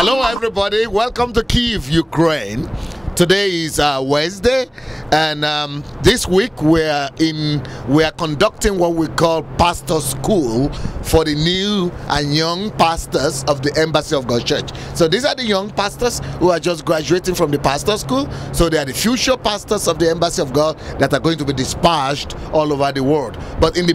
Hello, everybody. Welcome to Kiev, Ukraine. Today is uh, Wednesday, and um, this week we're in we are conducting what we call pastor school for the new and young pastors of the Embassy of God Church. So these are the young pastors who are just graduating from the pastor school. So they are the future pastors of the Embassy of God that are going to be dispatched all over the world. But in the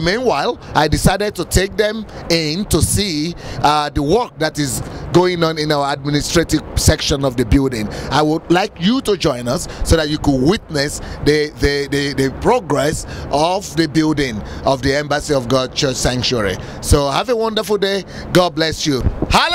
meanwhile, I decided to take them in to see uh, the work that is going on in our administrative section of the building. I would like you to join us so that you could witness the, the, the, the progress of the building of the Embassy of God Church Sanctuary. So have a wonderful day. God bless you. Hallelujah!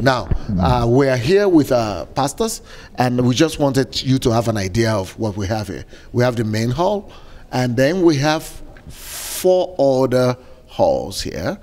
Now, uh, we are here with uh, pastors, and we just wanted you to have an idea of what we have here. We have the main hall, and then we have four other halls here.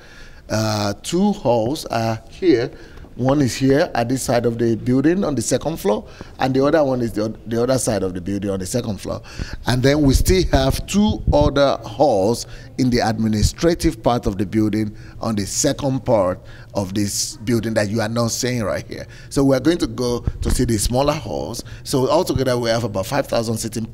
Uh, two halls are here. One is here at this side of the building on the second floor, and the other one is the, the other side of the building on the second floor. And then we still have two other halls in the administrative part of the building on the second part of this building that you are not seeing right here. So we're going to go to see the smaller halls. So altogether we have about 5,000 sitting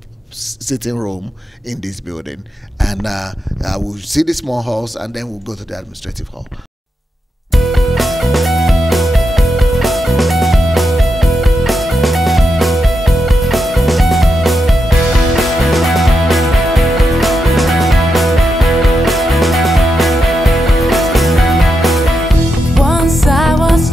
sitting room in this building and uh, uh, we'll see the small halls and then we'll go to the administrative hall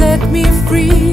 set me free.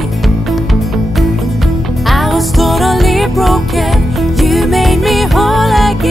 I was totally broken. You made me whole again.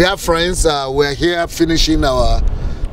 Dear friends, uh, we're here finishing our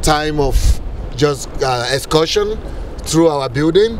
time of just uh, excursion through our building.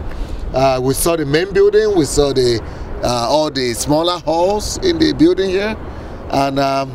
Uh, we saw the main building, we saw the uh, all the smaller halls in the building here, and um,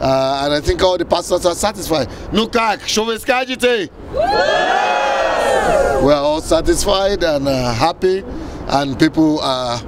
uh, and I think all the pastors are satisfied. No kak, showeskajite. We're all satisfied and uh, happy, and people are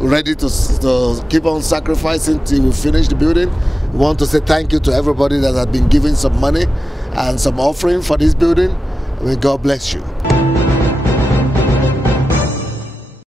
ready to, to keep on sacrificing till we finish the building. We want to say thank you to everybody that has been giving some money and some offering for this building. May God bless you.